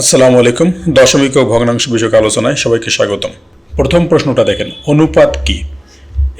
আসসালামু আলাইকুম। দশমিক ও ভগ্নাংশ বিষয়ক আলোচনায় সবাইকে স্বাগতম। প্রথম প্রশ্নটা দেখেন, অনুপাত কি?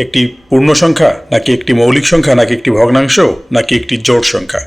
একটি পূর্ণ সংখ্যা নাকি একটি মৌলিক সংখ্যা নাকি একটি ভগ্নাংশ নাকি একটি জোড় সংখ্যা?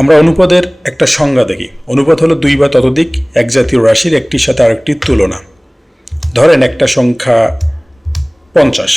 আমরা অনুপাতের একটা সংজ্ঞা দেখি। অনুপাত হলো দুই বা ততোধিক এক জাতীয় রাশির একটির সাথে আরেকটির তুলনা। ধরেন একটা সংখ্যা পঞ্চাশ,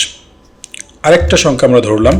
আরেকটা সংখ্যা আমরা ধরলাম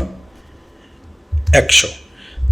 একশো।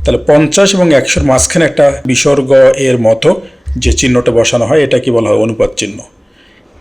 তাহলে পঞ্চাশ এবং একশোর মাঝখানে একটা বিসর্গ এর মতো যে চিহ্নটা বসানো হয়, এটা কি বলা হয় অনুপাত চিহ্ন?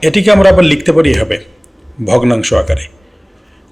এটিকে আমরা আবার লিখতে পারি এভাবে, ভগ্নাংশ আকারে।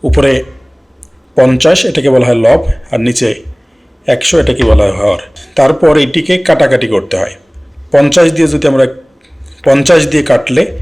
উপরে পঞ্চাশ, এটাকে বলা হয় লব, আর নিচে একশো, এটাকে বলা হয় হর। তারপর এটিকে কাটাকাটি করতে হয়। পঞ্চাশ দিয়ে যদি আমরা, পঞ্চাশ দিয়ে কাটলে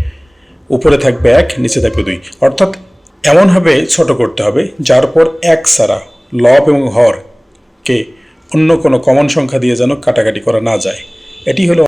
উপরে থাকবে এক, নিচে থাকবে দুই। অর্থাৎ এমনভাবে ছোট করতে হবে, যার পর এক ছাড়া লব এবং হরকে অন্য কোনো কমন সংখ্যা দিয়ে যেন কাটাকাটি করা না যায়। এটি হলো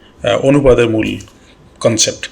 অনুপাতের মূল কনসেপ্ট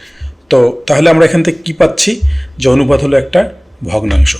তো তাহলে আমরা এখান থেকে কী পাচ্ছি? যে অনুপাত হলো একটা ভগ্নাংশ।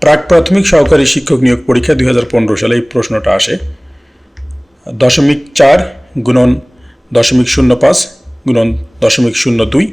প্রাক প্রাথমিক সহকারী শিক্ষক নিয়োগ পরীক্ষা দুই হাজার পনেরো সালে এই প্রশ্নটা আসে। দশমিক চার গুণন দশমিক শূন্য পাঁচ গুণন দশমিক শূন্য দুই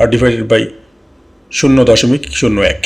আর ডিভাইডেড বাই শূন্য দশমিক শূন্য এক।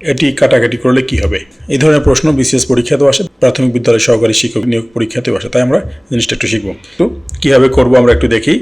এটি কাটাকাটি করলে কি হবে? এই ধরনের প্রশ্ন বিসিএস পরীক্ষাতেও আসে, প্রাথমিক বিদ্যালয় সহকারী শিক্ষক নিয়োগ পরীক্ষাতেও আসে। তাই আমরা জিনিসটা একটু শিখব। তো কীভাবে করব আমরা একটু দেখি।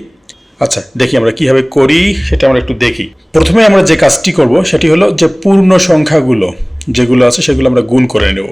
আচ্ছা দেখি আমরা কীভাবে করি সেটা আমরা একটু দেখি। প্রথমে আমরা যে কাজটি করব সেটি হলো যে পূর্ণ সংখ্যাগুলো যেগুলো আছে সেগুলো আমরা গুণ করে নেব।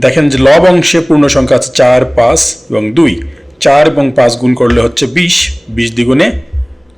দেখেন যে লব অংশে পূর্ণ সংখ্যা আছে চার, পাঁচ এবং দুই। চার এবং পাঁচ গুণ করলে হচ্ছে বিশ বিশ দ্বিগুণে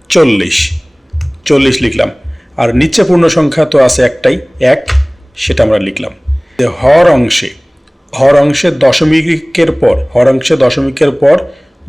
চল্লিশ। চল্লিশ লিখলাম। আর নিচে পূর্ণ সংখ্যা তো আছে একটাই, এক, সেটা আমরা লিখলাম। হর অংশে হর অংশে দশমিকের পর, হর অংশে দশমিকের পর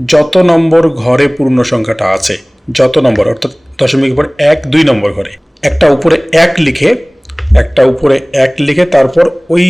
যত নম্বর ঘরে পূর্ণ সংখ্যাটা আছে, যত নম্বর, অর্থাৎ দশমিকের পর এক, দুই নম্বর ঘরে, একটা উপরে এক লিখে, একটা উপরে এক লিখে তারপর ওই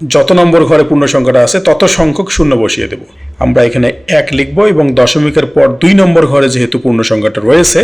যত নম্বর ঘরে পূর্ণ সংখ্যাটা আছে, তত সংখ্যক শূন্য বসিয়ে দেব। আমরা এখানে এক লিখব এবং দশমিকের পর দুই নম্বর ঘরে যেহেতু পূর্ণ সংখ্যাটা রয়েছে,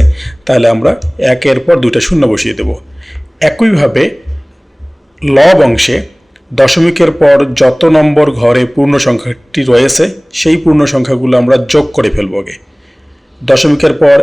তাহলে আমরা একের পর দুইটা শূন্য বসিয়ে দেব। একইভাবে লব অংশে দশমিকের পর যত নম্বর ঘরে পূর্ণ সংখ্যাটি রয়েছে, সেই পূর্ণ সংখ্যাগুলো আমরা যোগ করে ফেলব আগে। দশমিকের পর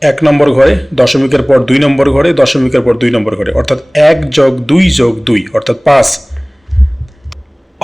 এক নম্বর ঘরে, দশমিকের পর দুই নম্বর ঘরে, দশমিকের পর দুই নম্বর ঘরে, অর্থাৎ এক যোগ দুই যোগ দুই, অর্থাৎ পাঁচ।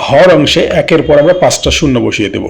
হর অংশে একের পর আমরা পাঁচটা শূন্য বসিয়ে দেব।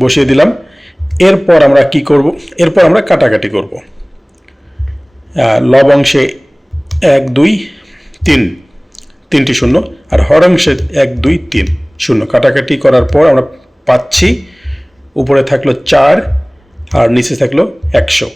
বসিয়ে দিলাম। এরপর আমরা কি করব? এরপর আমরা কাটাকাটি করব। লব অংশে এক, দুই, তিন। তিনটি শূন্য। আর হর অংশে এক, দুই, তিন শূন্য। কাটাকাটি করার পর আমরা পাচ্ছি, উপরে থাকল চার, আর নিচে থাকল একশো।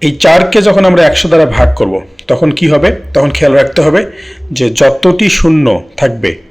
এই চারকে যখন আমরা একশো দ্বারা ভাগ করব, তখন কি হবে? তখন খেয়াল রাখতে হবে যে যতটি শূন্য থাকবে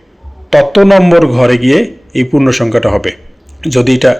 তত নম্বর ঘরে গিয়ে এই পূর্ণ সংখ্যাটা হবে। যদি এটা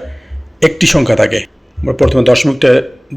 একটি সংখ্যা থাকে, আমরা প্রথমে দশমিকটা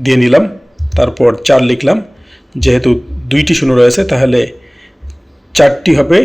দিয়ে নিলাম, তারপর চার লিখলাম। যেহেতু দুইটি শূন্য রয়েছে, তাহলে চারটি হবে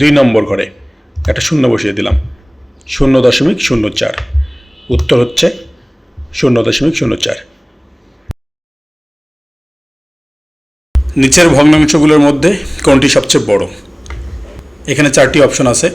দুই নম্বর ঘরে। একটা শূন্য বসিয়ে দিলাম। শূন্য দশমিক শূন্য চার। উত্তর হচ্ছে শূন্য দশমিক শূন্য চার। নিচের ভগ্নাংশগুলোর মধ্যে কোনটি সবচেয়ে বড়? এখানে চারটি অপশন আছে।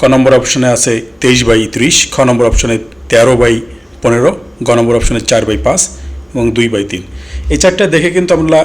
ক নম্বর অপশনে আছে তেইশ বাই ত্রিশ, খ নম্বর অপশনে তেরো বাই পনেরো, গ নম্বর অপশনে চার বাই পাঁচ এবং দুই বাই তিন। এই চারটা দেখে কিন্তু আমরা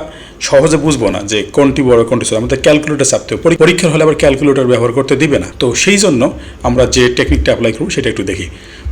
সহজে বুঝব না যে কোনটি বড়, কোনটি ছোট। আমাদের ক্যালকুলেটার চাপতে হবে। পরীক্ষার হলে আবার ক্যালকুলেটর ব্যবহার করতে দিবে না। তো সেই জন্য আমরা যে টেকনিকটা অ্যাপ্লাই করব সেটা একটু দেখি।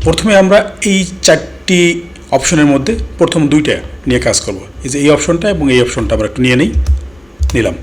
প্রথমে আমরা এই চারটি অপশনের মধ্যে প্রথম দুইটা নিয়ে কাজ করব। এই যে এই অপশনটা এবং এই অপশনটা আমরা একটু নিয়ে নিই, নিলাম।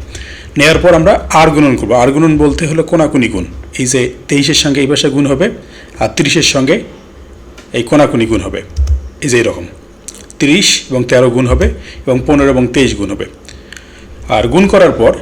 নেওয়ার পর আমরা আর গুণন করব। আর গুণন বলতে হলো কোনাকুনি গুণ। এই যে তেইশের সঙ্গে এই পাশে গুণ হবে আর তিরিশের সঙ্গে এই কোনাকুনি গুণ হবে। এই যে এরকম। তিরিশ এবং তেরো গুণ হবে এবং পনেরো এবং তেইশ গুণ হবে। আর গুণ করার পর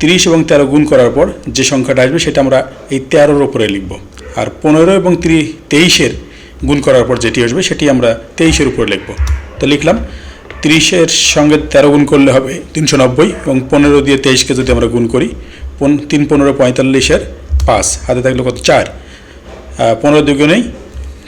তিরিশ এবং তেরো গুণ করার পর যে সংখ্যাটা আসবে সেটা আমরা এই তেরোর ওপরে লিখব। আর পনেরো এবং তেইশের গুণ করার পর যেটি আসবে সেটি আমরা তেইশের উপরে লিখব। তো লিখলাম তিরিশের সঙ্গে তেরো গুণ করলে হবে তিনশো নব্বই এবং পনেরো দিয়ে তেইশকে যদি আমরা গুণ করি, পন- তিন পনেরো পঁয়তাল্লিশের পাঁচ, হাতে থাকলে কত? চার। পনেরো দুগুণেই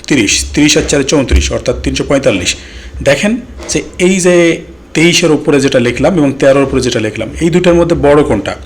তিরিশ তিরিশ আর চারে চৌত্রিশ, অর্থাৎ তিনশো পঁয়তাল্লিশ। দেখেন যে এই যে তেইশের উপরে যেটা লিখলাম এবং তেরোর উপরে যেটা লিখলাম, এই দুটার মধ্যে বড় কোনটা?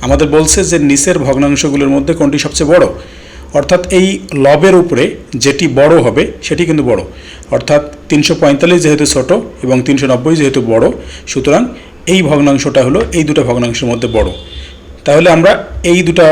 আমাদের বলছে যে নিচের ভগ্নাংশগুলোর মধ্যে কোনটি সবচেয়ে বড়? অর্থাৎ এই লবের উপরে যেটি বড় হবে, সেটি কিন্তু বড়। অর্থাৎ তিনশো পঁয়তাল্লিশ যেহেতু ছোট এবং তিনশো নব্বই যেহেতু বড়, সুতরাং এই ভগ্নাংশটা হলো এই দুটো ভগ্নাংশের মধ্যে বড়। তাহলে আমরা এই দুটা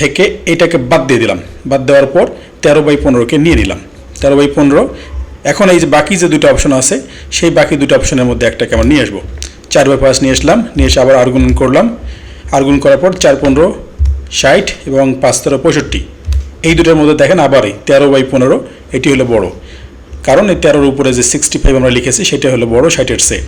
থেকে এটাকে বাদ দিয়ে দিলাম। বাদ দেওয়ার পর তেরো বাই পনেরোকে নিয়ে নিলাম। তেরো বাই পনেরো, এখন এই যে বাকি যে দুটো অপশন আছে, সেই বাকি দুটো অপশনের মধ্যে একটাকে আমরা নিয়ে আসব। চার বাই পাঁচ নিয়ে আসলাম, নিয়ে এসে আবার আর্গুন করলাম। আর্গুন করার পর চার পনেরো, ষাট এবং পাঁচ তেরো পঁয়ষট্টি। এই দুটোর মধ্যে দেখেন আবারই তেরো বাই পনেরো, এটি হলো বড়। কারণ এই তেরোর উপরে যে সিক্সটি ফাইভ আমরা লিখেছি, সেটা হলো বড় ষাটের সে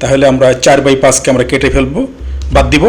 তাহলে আমরা চার বাই পাঁচকে আমরা কেটে ফেলব, বাদ দিব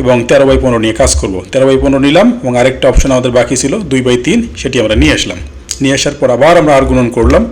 এবং তেরো বাই পনেরো নিয়ে কাজ করব। তেরো বাই পনেরো নিলাম এবং আরেকটা অপশন আমাদের বাকি ছিল, দুই বাই তিন, সেটি আমরা নিয়ে আসলাম। নিয়ে আসার পর আবার আমরা আর্গুণন করলাম।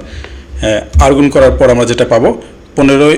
আর্গুণ করার পর আমরা যেটা পাবো, পনেরো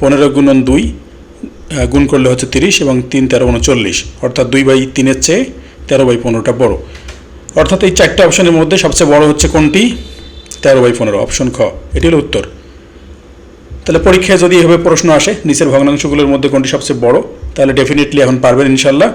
পনেরো গুণন দুই গুণ করলে হচ্ছে তিরিশ এবং তিন তেরো উনচল্লিশ অর্থাৎ দুই বাই তিনের চেয়ে তেরো বাই পনেরোটা বড়। অর্থাৎ এই চারটে অপশনের মধ্যে সবচেয়ে বড় হচ্ছে কোনটি? তেরো বাই পনেরো, অপশন খ। এটি হলো উত্তর। তাহলে পরীক্ষায় যদি এভাবে প্রশ্ন আসে, নিচের ভগ্নাংশগুলোর মধ্যে কোনটি সবচেয়ে বড়, তাহলে ডেফিনেটলি এখন পারবেন ইনশাল্লাহ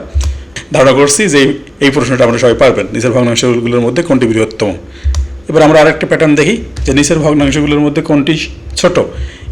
ধারণা করছি যে এই- প্রশ্নটা আমরা সবাই পারবেন, নিচের ভগ্নাংশগুলোর মধ্যে কোনটি বৃহত্তম। এবার আমরা আরেকটা প্যাটার্ন দেখি, যে নিচের ভগ্নাংশগুলোর মধ্যে কোনটি ছোট।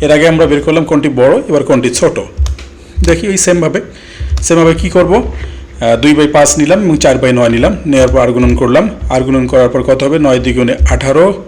এর আগে আমরা বের করলাম কোনটি বড়, এবার কোনটি ছোট। দেখি ওই সেমভাবে সেমভাবে কী করব? দুই বাই পাঁচ নিলাম এবং চার বাই নয় নিলাম। নেওয়ার পর আর্গুণন করলাম। আর্গুণন করার পর কত হবে? নয় দ্বিগুণে আঠারো।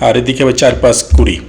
আর এদিকে হবে চার পাঁচ কুড়ি।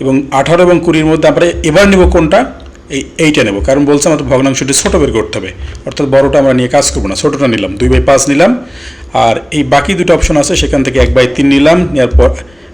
এবং আঠারো এবং কুড়ির মধ্যে আমরা এবার নেব কোনটা? এই এইটা নেব। কারণ বলছে আমাদের ভগ্নাংশটি ছোটো বের করতে হবে। অর্থাৎ বড়টা আমরা নিয়ে কাজ করব না। ছোটোটা নিলাম। দুই বাই পাঁচ নিলাম। আর এই বাকি দুটো অপশন আছে। সেখান থেকে এক বাই তিন নিলাম। নেওয়ার পর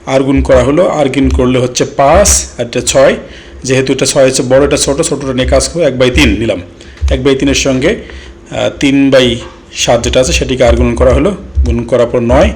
আর্গুন করা হলো। আর গুণ করলে হচ্ছে পাঁচ আর এটা ছয়। যেহেতু এটা ছয় হচ্ছে বড়, এটা ছোটো, ছোটোটা নিয়ে কাজ করব। এক বাই তিন নিলাম। এক বাই তিনের সঙ্গে তিন বাই সাত যেটা আছে সেটিকে আর গুণ করা হলো, গুণ করার পর নয়,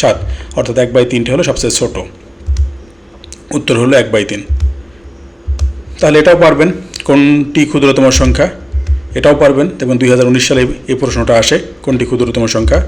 সাত। অর্থাৎ এক বাই তিনটে হলো সবচেয়ে ছোটো। উত্তর হলো এক বাই তিন। তাহলে এটাও পারবেন, কোনটি ক্ষুদ্রতম সংখ্যা? এটাও পারবেন দেখুন দুই সালে এই প্রশ্নটা আসে, কোনটি ক্ষুদ্রতম সংখ্যা?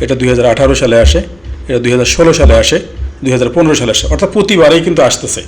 এটা দুই হাজার আঠারো সালে আসে, এটা দুই হাজার ষোলো সালে আসে, দুই হাজার পনেরো সালে আসে। অর্থাৎ প্রতিবারেই কিন্তু আসতেছে।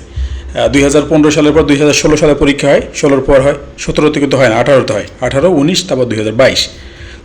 দুই হাজার পনেরো সালের পর দুই হাজার ষোলো সালে পরীক্ষা হয়, ষোলোর পর হয় সতেরোতে কিন্তু হয় না, আঠারোতে হয়, আঠারো, উনিশ, তারপর দুই হাজার বাইশ।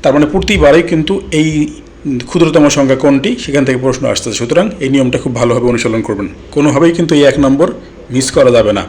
তার মানে প্রতিবারেই কিন্তু এই ক্ষুদ্রতম সংখ্যা কোনটি, সেখান থেকে প্রশ্ন আসতেছে। সুতরাং এই নিয়মটা খুব ভালোভাবে অনুশীলন করবেন। কোনোভাবেই কিন্তু এই এক নম্বর মিস করা যাবে না।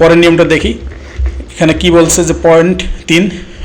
পরের নিয়মটা দেখি। এখানে কি বলছে যে পয়েন্ট তিন,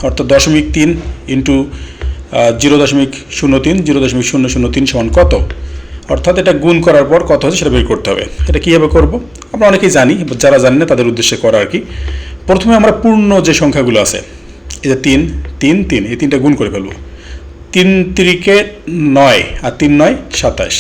অর্থাৎ দশমিক তিন ইন্টু জিরো দশমিক শূন্য তিন জিরো দশমিক শূন্য শূন্য তিন সমান কত? অর্থাৎ এটা গুণ করার পর কত হচ্ছে সেটা বের করতে হবে। এটা কীভাবে করব? আমরা অনেকেই জানি, যারা জানি না, তাদের উদ্দেশ্যে করা আর কি। প্রথমে আমরা পূর্ণ যে সংখ্যাগুলো আছে, এই যে তিন তিন তিন, এই তিনটা গুণ করে ফেলব। তিন তিরিকে নয় আর তিন নয় সাতাশ।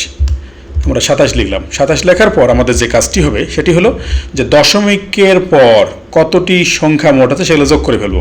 আমরা সাতাশ লিখলাম। সাতাশ লেখার পর আমাদের যে কাজটি হবে, সেটি হলো যে দশমিকের পর কতটি সংখ্যা মোট আছে সেগুলো যোগ করে ফেলব।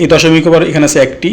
এই দশমিক পর এখানে আছে একটি,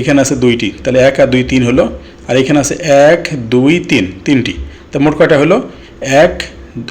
এখানে আছে দুইটি। তাহলে এক আর দুই তিন হলো আর এখানে আছে এক, দুই, তিন, তিনটি। তা মোট কয়টা হলো? এক,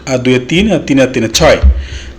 আর দুই তিন, আর তিন আর তিনে ছয়।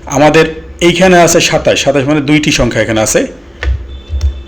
আমাদের এইখানে আছে সাতাশ। সাতাশ মানে দুইটি সংখ্যা এখানে আছে।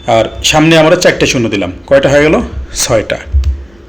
আর সামনে আমরা চারটে শূন্য দিলাম। কয়টা হয়ে গেল? ছয়টা।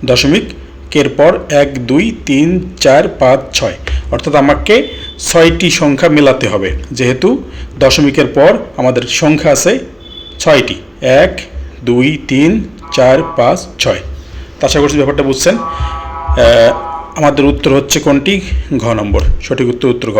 দশমিক, কের পর এক, দুই, তিন, চার, পাঁচ, ছয়। অর্থাৎ আমাকে ছয়টি সংখ্যা মেলাতে হবে। যেহেতু দশমিকের পর আমাদের সংখ্যা আছে ছয়টি। এক, দুই, তিন, চার, পাঁচ, ছয়। আশা করছি ব্যাপারটা বুঝছেন। আমাদের উত্তর হচ্ছে কোনটি? ঘ নম্বর। সঠিক উত্তর উত্তর ঘ।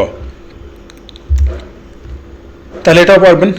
তাহলে এটাও পারবেন।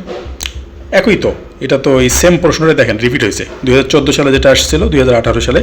একই তো এটা তো এই সেম প্রশ্নটা দেখেন রিপিট হয়েছে। দুই হাজার চোদ্দ সালে যেটা আসছিল দুই হাজার আঠারো সালে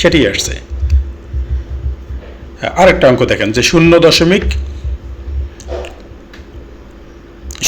সেটাই আসছে। হ্যাঁ, আরেকটা অঙ্ক দেখেন যে শূন্য দশমিক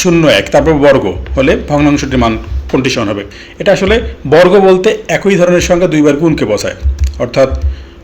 শূন্য এক তারপর বর্গ হলে ভগ্নাংশটির মান কোনটি সমান হবে। এটা আসলে বর্গ বলতে একই ধরনের সংখ্যা দুইবার গুণকে বসায় অর্থাৎ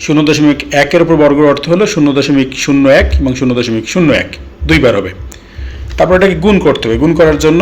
শূন্য দশমিক একের উপর বর্গের অর্থ হলো শূন্য দশমিক শূন্য এক এবং শূন্য দশমিক শূন্য এক। দুইবার হবে। তারপর এটাকে গুণ করতে হবে। গুণ করার জন্য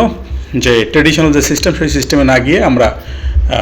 যে ট্রেডিশনাল যে সিস্টেম সেই সিস্টেমে না গিয়ে আমরা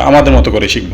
আমাদের মতো করে শিখব।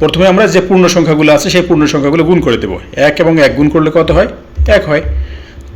প্রথমে আমরা যে পূর্ণ সংখ্যাগুলো আছে, সেই পূর্ণ সংখ্যাগুলো গুণ করে দেবো। এক এবং এক গুণ করলে কত হয়? এক হয়।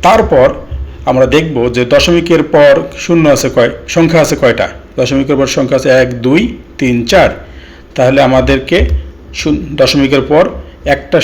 তারপর আমরা দেখব যে দশমিকের পর শূন্য আছে কয়, সংখ্যা আছে কয়টা? দশমিকের পর সংখ্যা আছে এক, দুই, তিন, চার। তাহলে আমাদেরকে দশমিকের পর একটা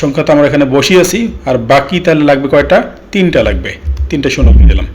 সংখ্যা তো আমরা এখানে বসিয়েছি, আর বাকি তাহলে লাগবে কয়টা? তিনটা লাগবে। তিনটা শূন্য দিলাম।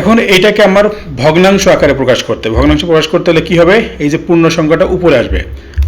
এখন এইটাকে আমার ভগ্নাংশ আকারে প্রকাশ করতে ভগ্নাংশ প্রকাশ করতে হলে কী হবে? এই যে পূর্ণ সংখ্যাটা উপরে আসবে।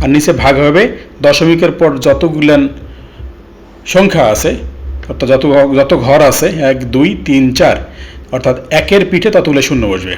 আর নিচে ভাগ হবে। দশমিকের পর যতগুলান সংখ্যা আছে অর্থাৎ যত যত ঘর আছে, এক, দুই, তিন, চার, অর্থাৎ একের পিঠে ততগুলো শূন্য বসবে।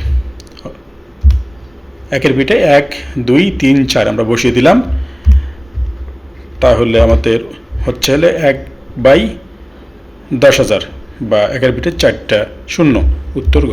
একের পিঠে এক, দুই, তিন, চার আমরা বসিয়ে দিলাম। তাহলে আমাদের হচ্ছে হলে এক বাই দশ হাজার বা একের পিঠে চারটা শূন্য, উত্তর ঘ।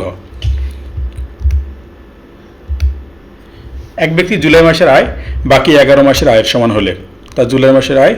এক ব্যক্তি জুলাই মাসের আয়, বাকি এগারো মাসের আয়ের সমান হলে। তা জুলাই মাসের আয়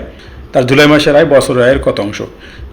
তার জুলাই মাসের আয় বছরের আয়ের কত অংশ?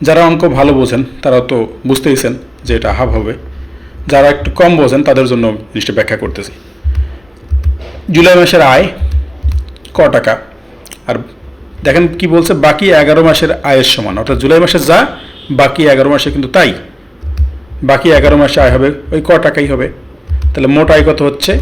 যারা অঙ্ক ভালো বোঝেন, তারা তো বুঝতেইছেন যে এটা হাফ হবে। যারা একটু কম বোঝেন, তাদের জন্য জিনিসটা ব্যাখ্যা করতেছি। জুলাই মাসের আয় ক টাকা? আর দেখেন কি বলছে, বাকি এগারো মাসের আয়ের সমান। অর্থাৎ জুলাই মাসে যা, বাকি এগারো মাসে কিন্তু তাই। বাকি এগারো মাসে আয় হবে, ওই ক টাকাই হবে। তাহলে মোট আয় কত হচ্ছে?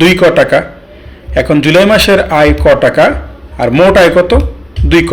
দুই ক টাকা। এখন জুলাই মাসের আয় ক টাকা, আর মোট আয় কত? দুই ক।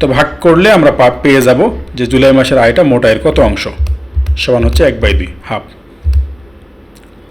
তো ভাগ করলে আমরা পেয়ে যাব যে জুলাই মাসের আয়টা মোট আয়ের কত অংশ? সমান হচ্ছে এক বাই দুই, হাফ।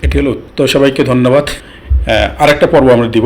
এটি হলো তো সবাইকে ধন্যবাদ। আরেকটা পর্ব আমরা দিব।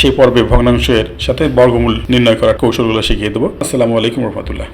সেই পর্বে ভগ্নাংশের সাথে বর্গমূল নির্ণয় করার কৌশলগুলো শিখিয়ে দেবো। আসসালামু আলাইকুম রহমতুল্লাহ।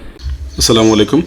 আসসালামু আলাইকুম।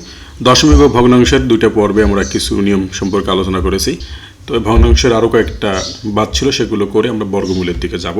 দশমিক ও ভগ্নাংশের দুইটা পর্বে আমরা কিছু নিয়ম সম্পর্কে আলোচনা করেছি। তো ভগ্নাংশের আরও কয়েকটা বাদ ছিল, সেগুলো করে আমরা বর্গমূলের দিকে যাব।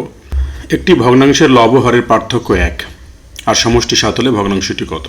একটি ভগ্নাংশের লব ও হরের পার্থক্য এক। আর সমষ্টি সাত হলে ভগ্নাংশটি কত?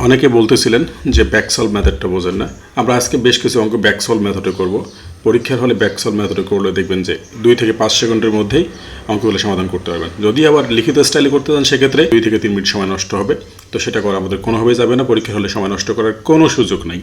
অনেকে বলতেছিলেন যে ব্যাকসল মেথডটা বোঝেন না। আমরা আজকে বেশ কিছু অঙ্ক ব্যাকসল মেথডে করব। পরীক্ষার হলে ব্যাকসল মেথডে করলে দেখবেন যে দুই থেকে পাঁচ সেকেন্ডের মধ্যেই অঙ্কগুলো সমাধান করতে পারবেন। যদি আবার লিখিত স্টাইলে করতে চান, সেক্ষেত্রে দুই থেকে তিন মিনিট সময় নষ্ট হবে। তো সেটা করা আমাদের কোনোভাবেই যাবে না। পরীক্ষার হলে সময় নষ্ট করার কোনো সুযোগ নেই।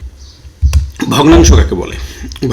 ভগ্নাংশ কাকে বলে?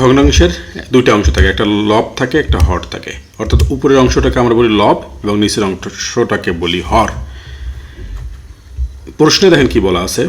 ভগ্নাংশের দুইটা অংশ থাকে, একটা লব থাকে, একটা হর থাকে। অর্থাৎ উপরের অংশটাকে আমরা বলি লব এবং নিচের অংশটাকে বলি হর। প্রশ্নে দেখেন কি বলা আছে?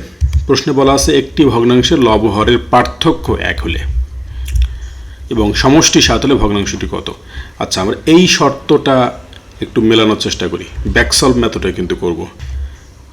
প্রশ্নে বলা আছে একটি ভগ্নাংশের লব হরের পার্থক্য এক হলে এবং সমষ্টি সাত হলে ভগ্নাংশটি কত? আচ্ছা আমরা এই শর্তটা একটু মেলানোর চেষ্টা করি। ব্যাকসলভ মেথডে কিন্তু করব।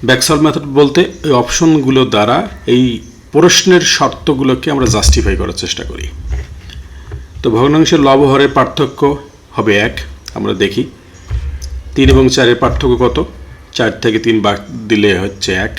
ব্যাকসলভ মেথড বলতে এই অপশনগুলো দ্বারা এই প্রশ্নের শর্তগুলোকে আমরা জাস্টিফাই করার চেষ্টা করি। তো ভগ্নাংশের লব ও হরের পার্থক্য হবে এক, আমরা দেখি। তিন এবং চারের পার্থক্য কত? চার থেকে তিন বাদ দিলে হচ্ছে এক।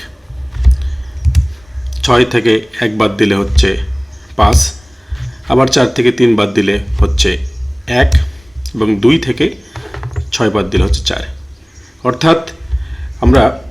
ছয় থেকে এক বাদ দিলে হচ্ছে পাঁচ। আবার চার থেকে তিন বাদ দিলে হচ্ছে এক এবং দুই থেকে ছয় বাদ দিলে হচ্ছে চার। অর্থাৎ আমরা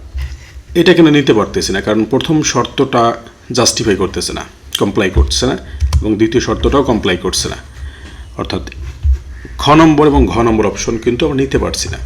এটা কেন নিতে পারতেছি না? কারণ প্রথম শর্তটা জাস্টিফাই করতেছে না কমপ্লাই করছে না এবং দ্বিতীয় শর্তটাও কমপ্লাই করছে না। অর্থাৎ খ নম্বর এবং ঘ নম্বর অপশন কিন্তু আমরা নিতে পারছি না।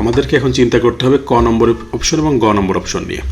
আমাদেরকে এখন চিন্তা করতে হবে ক নম্বর অপশন এবং গ নম্বর অপশন নিয়ে।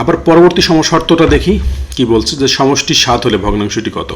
আবার পরবর্তী সম শর্তটা দেখি, কি বলছে যে সমষ্টি সাত হলে ভগ্নাংশটি কত?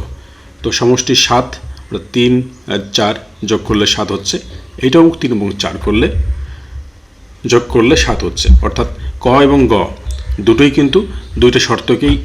তো সমষ্টি সাত তিন চার যোগ করলে সাত হচ্ছে এইটাও তিন এবং চার করলে, যোগ করলে সাত হচ্ছে। অর্থাৎ ক এবং গ দুটোই কিন্তু দুইটা শর্তকেই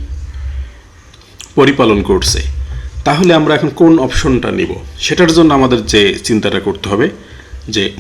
পরিপালন করছে। তাহলে আমরা এখন কোন অপশনটা নিব? সেটার জন্য আমাদের যে চিন্তাটা করতে হবে যে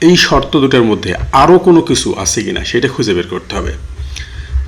এই শর্ত দুটার মধ্যে আরও কোনো কিছু আছে কিনা সেটা খুঁজে বের করতে হবে।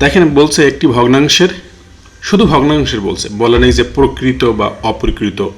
দেখেন বলছে একটি ভগ্নাংশের, শুধু ভগ্নাংশের বলছে, বলে নেই যে প্রকৃত বা অপ্রকৃত।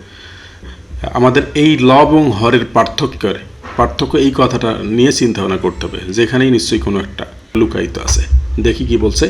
আমাদের এই লব এবং হরের পার্থক্যের, পার্থক্য এই কথাটা নিয়ে চিন্তা ভাবনা করতে হবে, যেখানেই নিশ্চয়ই কোনো একটা লুকায়িত আছে। দেখি কি বলছে,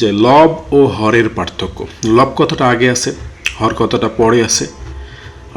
যে লব ও হরের পার্থক্য। লব কথাটা আগে আছে, হর কথাটা পরে আছে।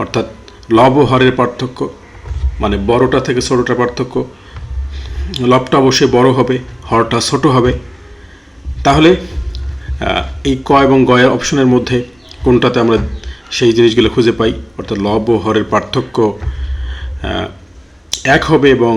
অর্থাৎ লব ও হরের পার্থক্য মানে বড়টা থেকে ছোটোটা পার্থক্য। লবটা অবশ্যই বড় হবে, হরটা ছোট হবে। তাহলে এই ক এবং গয়ের অপশনের মধ্যে কোনটাতে আমরা সেই জিনিসগুলো খুঁজে পাই? অর্থাৎ লব ও হরের পার্থক্য এক হবে এবং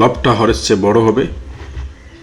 লবটা হরের চেয়ে বড় হবে।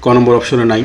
ক নম্বর অপশনে নাই।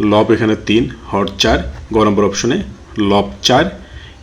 লব এখানে তিন, হর চার, গ নম্বর অপশনে লব চার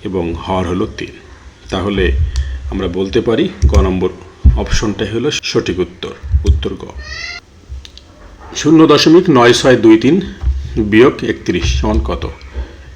এবং হর হলো তিন। তাহলে আমরা বলতে পারি গ নম্বর অপশনটাই হলো সঠিক উত্তর উত্তর গ। শূন্য দশমিক নয় ছয় দুই তিন বিয়োগ একত্রিশ সমান কত?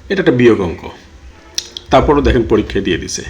এটা একটা বিয়োগ অঙ্ক। তারপরও দেখেন পরীক্ষায় দিয়ে দিছে।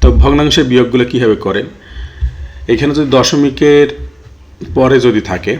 তো ভগ্নাংশের বিয়োগগুলো কীভাবে করেন? এখানে যদি দশমিকের পরে যদি থাকে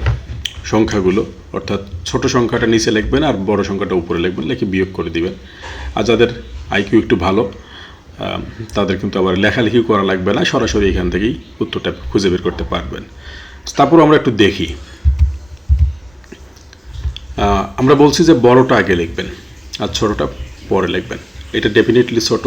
সংখ্যাগুলো অর্থাৎ ছোট সংখ্যাটা নিচে লিখবেন আর বড় সংখ্যাটা উপরে লিখবেন, লিখে বিয়োগ করে দিবেন। আর যাদের আইকিউ একটু ভালো তাদের কিন্তু আবার লেখালেখি করা লাগবে না, সরাসরি এখান থেকেই উত্তরটা খুঁজে বের করতে পারবেন। তারপর আমরা একটু দেখি। আমরা বলছি যে বড়টা আগে লিখবেন আর ছোটোটা পরে লিখবেন। এটা ডেফিনেটলি ছোট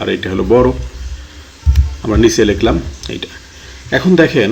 আর এটা হলো বড়। আমরা নিচে লিখলাম এইটা। এখন দেখেন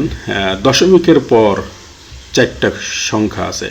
দশমিকের পর চারটা সংখ্যা আছে,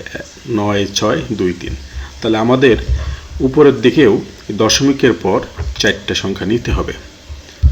নয়, ছয়, দুই, তিন। তাহলে আমাদের উপরের দিকেও দশমিকের পর চারটা সংখ্যা নিতে হবে।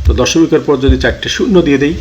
তো দশমিকের পর যদি চারটে শূন্য দিয়ে দেই,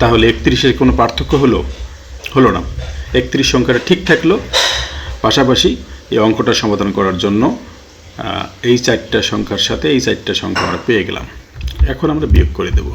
তাহলে একত্রিশের কোনো পার্থক্য হলো হলো না। একত্রিশ সংখ্যাটা ঠিক থাকল, পাশাপাশি এই অঙ্কটা সমাধান করার জন্য এই চারটা সংখ্যার সাথে এই চারটা সংখ্যা আমরা পেয়ে গেলাম। এখন আমরা বিয়োগ করে দেব।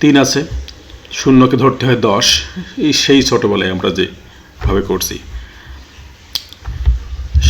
তিন আছে, শূন্যকে ধরতে হয় দশ। এই সেই ছোটোবেলায় আমরা যে ভাবে করছি।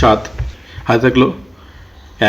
সাত, হাতে থাকল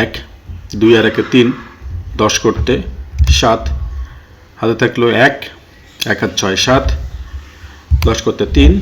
এক, দুই আর একে তিন, দশ করতে সাত, হাতে থাকল এক এক হাত ছয় সাত, দশ করতে তিন,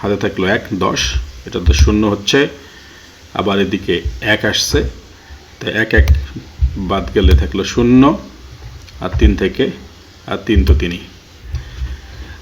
হাতে থাকল এক, দশ, এটা তো শূন্য হচ্ছে, আবার এদিকে এক আসছে, তো এক এক বাদ গেলে থাকল শূন্য, আর তিন থেকে, আর তিন তো তিনই।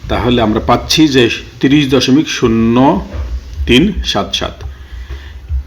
তাহলে আমরা পাচ্ছি যে তিরিশ দশমিক শূন্য তিন সাত সাত।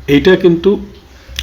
এইটা কিন্তু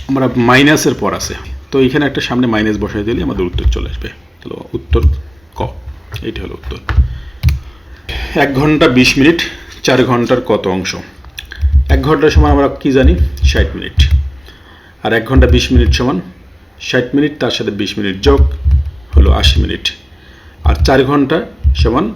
আমরা মাইনাসের পর আছে। তো এখানে একটা সামনে মাইনাস বসাই দিলে আমাদের উত্তর চলে আসবে। তাহলে উত্তর ক? এইটা হলো উত্তর। এক ঘণ্টা বিশ মিনিট, চার ঘণ্টার কত অংশ? এক ঘণ্টার সময় আমরা কি জানি? ষাট মিনিট। আর এক ঘণ্টা বিশ মিনিট সমান ষাট মিনিট, তার সাথে বিশ মিনিট যোগ হলো আশি মিনিট। আর চার ঘণ্টা সমান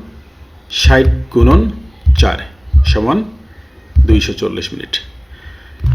ষাট গুণন চার সমান দুইশো চল্লিশ মিনিট।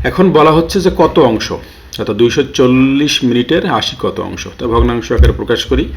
এখন বলা হচ্ছে যে কত অংশ? অর্থাৎ দুইশো চল্লিশ মিনিটের আশি কত অংশ? তা ভগ্নাংশ আকারে প্রকাশ করি।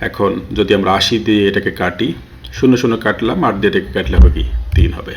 এখন যদি আমরা আশি দিয়ে এটাকে কাটি, শূন্য শূন্য কাটলাম, আট দিয়ে এটাকে কাটলে হবে কি? তিন হবে।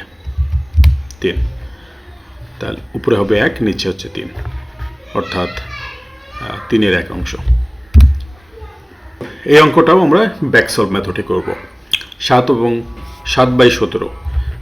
তিন। তাহলে উপরে হবে এক, নিচে হচ্ছে তিন। অর্থাৎ তিনের এক অংশ। এই অঙ্কটাও আমরা ব্যাকসলভ মেথডে করব। সাত এবং সাত বাই সতেরো।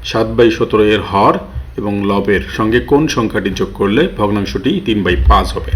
সাত বাই সতেরো এর হর এবং লবের সঙ্গে কোন সংখ্যাটি যোগ করলে ভগ্নাংশটি তিন বাই পাঁচ হবে?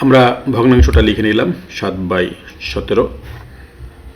আমরা ভগ্নাংশটা লিখে নিলাম, সাত বাই সতেরো।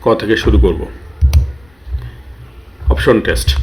ক থেকে শুরু করব। Option test.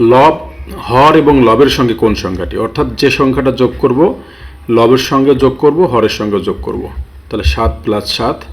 লব, হর এবং লবের সঙ্গে কোন সংখ্যাটি? অর্থাৎ যে সংখ্যাটা যোগ করব, লবের সঙ্গে যোগ করব, হরের সঙ্গে যোগ করব। তাহলে সাত প্লাস সাত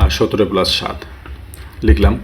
আর সতেরো প্লাস সাত। লিখলাম,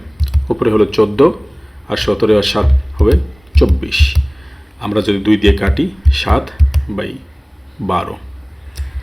উপরে হলো চোদ্দ আর সতেরো আর সাত হবে চব্বিশ। আমরা যদি দুই দিয়ে কাটি, সাত বাই বারো।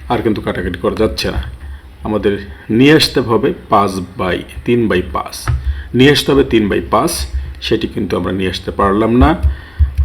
আর কিন্তু কাটাকাটি করা যাচ্ছে না। আমাদের নিয়ে আসতে হবে পাঁচ বাই তিন বাই পাঁচ। নিয়ে আসতে হবে তিন বাই পাঁচ, সেটি কিন্তু আমরা নিয়ে আসতে পারলাম না।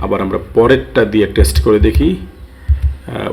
আবার আমরা পরেরটা দিয়ে টেস্ট করে দেখি।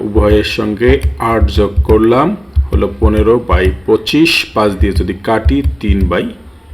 উভয়ের সঙ্গে আট যোগ করলাম। হলো পনেরো বাই পঁচিশ, পাঁচ দিয়ে যদি কাটি, তিন বাই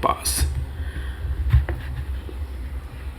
পাঁচ।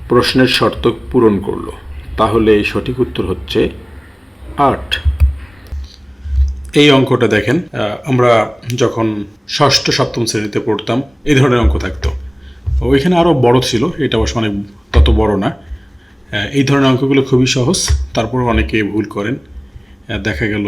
প্রশ্নের শর্ত পূরণ করল। তাহলে এই সঠিক উত্তর হচ্ছে আট। এই অঙ্কটা দেখেন আমরা যখন ষষ্ঠ, সপ্তম শ্রেণীতে পড়তাম, এই ধরনের অঙ্ক থাকতো। ওইখানে আরও বড় ছিল, এটা অবশ্য অনেক তত বড় না। এই ধরনের অঙ্কগুলো খুবই সহজ তারপর অনেকে ভুল করেন। দেখা গেল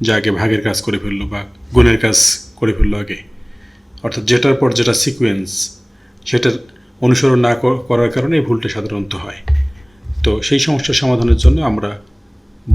যে আগে ভাগের কাজ করে ফেলল বা গুণের কাজ করে ফেলল আগে। অর্থাৎ যেটার পর যেটা সিকোয়েন্স সেটার অনুসরণ না করার কারণে এই ভুলটা সাধারণত হয়। তো সেই সমস্যার সমাধানের জন্য আমরা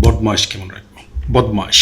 বদমাস কেমন রাখব? বদমাস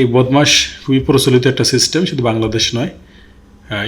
এই বদমাস খুবই প্রচলিত একটা সিস্টেম শুধু বাংলাদেশ নয়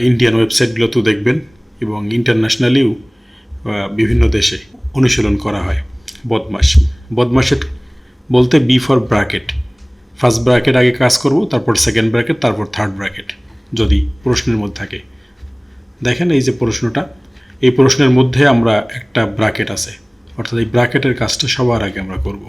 ইন্ডিয়ান ওয়েবসাইটগুলোতেও দেখবেন এবং ইন্টারন্যাশনালিও বিভিন্ন দেশে অনুশীলন করা হয় বদমাস বদমাসের বলতে B for bracket first bracket আগে কাজ করব, তারপর সেকেন্ড ব্র্যাকেট, তারপর থার্ড ব্র্যাকেট, যদি প্রশ্নের মধ্যে থাকে। দেখেন এই যে প্রশ্নটা, এই প্রশ্নের মধ্যে আমরা একটা ব্র্যাকেট আছে, অর্থাৎ এই ব্র্যাকেটের কাজটা সবার আগে আমরা করব।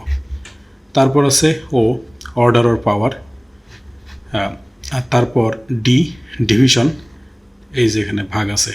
তারপর আছে ও, অর্ডার অর পাওয়ার আর তারপর ডি, ডিভিশন, এই যে এখানে ভাগ আছে।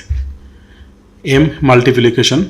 M, multiplication,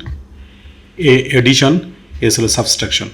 A, addition, S হলো সাবস্ট্রাকশন।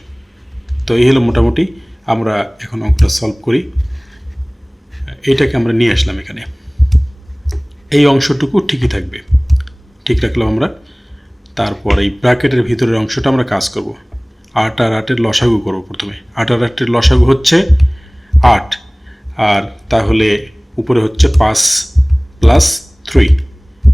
তো এই হলো মোটামুটি আমরা এখন অঙ্কটা সলভ করি। এইটাকে আমরা নিয়ে আসলাম এখানে। এই অংশটুকু ঠিকই থাকবে। ঠিক রাখলাম আমরা। তারপর এই ব্র্যাকেটের ভিতরের অংশটা আমরা কাজ করব। আট আর আটের লসাগু করব প্রথমে। আট আর আটের লসাগু হচ্ছে আট। আর তাহলে উপরে হচ্ছে পাঁচ প্লাস থ্রি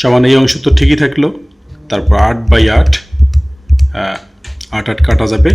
সমান এই অংশ তো ঠিকই থাকল। তারপর আট বাই আট আট আট কাটা যাবে।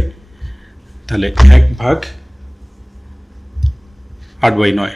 তাহলে এক ভাগ আট বাই নয়।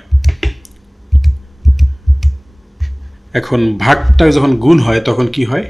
এখন ভাগটা যখন গুণ হয়, তখন কি হয়?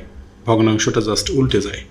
ভগ্নাংশটা জাস্ট উল্টে যায়।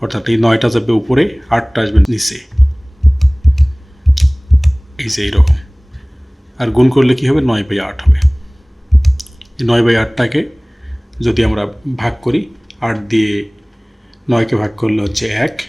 অর্থাৎ এই নয়টা যাবে উপরে, আটটা আসবে নিচে। এই যে এইরকম। আর গুণ করলে কি হবে? নয় বাই আট হবে। নয় বাই আটটাকে যদি আমরা ভাগ করি, আট দিয়ে নয়কে ভাগ করলে হচ্ছে এক।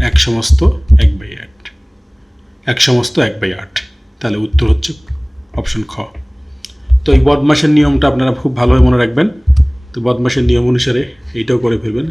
এক সমস্ত এক বাই আট। এক সমস্ত এক বাই আট। তাহলে উত্তর হচ্ছে অপশন খ। তো এই বদমাসের নিয়মটা আপনারা খুব ভালোভাবে মনে রাখবেন। তো বদমাসের নিয়ম অনুসারে এইটাও করে ফেলবেন।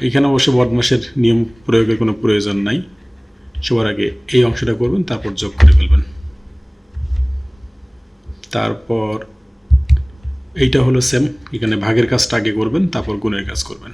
এখানে অবশ্য বদমাসের নিয়ম প্রয়োগের কোনো প্রয়োজন নাই। সবার আগে এই অংশটা করবেন, তারপর যোগ করে ফেলবেন। তারপর এইটা হলো সেম এখানে ভাগের কাজটা আগে করবেন, তারপর গুণের কাজ করবেন।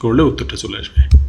করলে উত্তরটা চলে আসবে।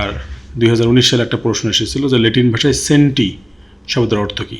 আর দুই হাজার উনিশ সালে একটা প্রশ্ন এসেছিল যে ল্যাটিন ভাষায় সেন্টি শব্দের অর্থ কী?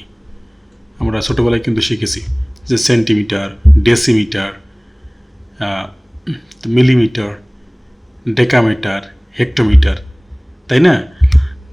আমরা ছোটোবেলায় কিন্তু শিখেছি যে centimetre, decimetre millimetre, decametre, hectometre, তাই না?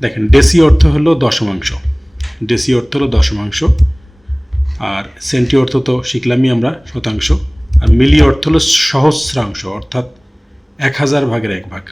দেখেন, ডেসি অর্থ হলো দশমাংশ। ডেসি অর্থ হলো দশমাংশ। আর সেন্টি অর্থ তো শিখলামই আমরা শতাংশ। আর মিলি অর্থ হলো সহস্রাংশ, অর্থাৎ এক হাজার ভাগের এক ভাগ।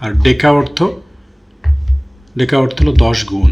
আর ডেকা অর্থ ডেকা অর্থ হলো দশ গুণ,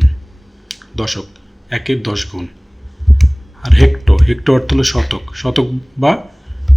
দশক, একের দশ গুণ। আর হেক্টো হেক্টো অর্থ হলো শতক শতক বা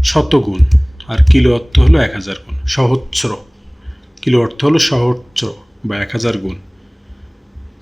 শতগুণ। আর কিলো অর্থ হলো এক হাজার গুণ, সহস্র। কিলো অর্থ হলো সহস্র বা এক হাজার গুণ।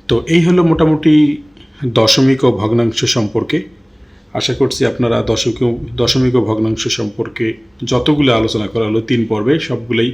তো এই হলো মোটামুটি দশমিক ও ভগ্নাংশ সম্পর্কে। আশা করছি আপনারা দশমিক দশমিক ও ভগ্নাংশ সম্পর্কে যতগুলো আলোচনা করা হলো, তিন পর্বে সবগুলোই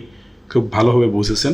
খুব ভালোভাবে বুঝেছেন।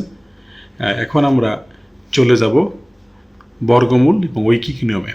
এখন আমরা চলে যাব বর্গমূল এবং ঐকিক নিয়মে।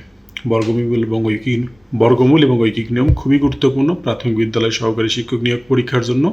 বর্গমূল এবং ঐকিক বর্গমূল এবং ঐকিক নিয়ম খুবই গুরুত্বপূর্ণ প্রাথমিক বিদ্যালয় সহকারী শিক্ষক নিয়োগ পরীক্ষার জন্য।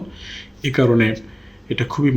এ কারণে এটা খুবই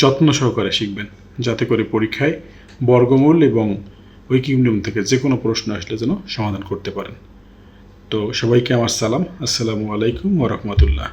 যত্ন সহকারে শিখবেন যাতে করে পরীক্ষায় বর্গমূল এবং ঐকিক নিয়ম থেকে যে কোনো প্রশ্ন আসলে যেন সমাধান করতে পারেন। তো সবাইকে আমার সালাম। আসসালামু আলাইকুম ওরহমতুল্লাহ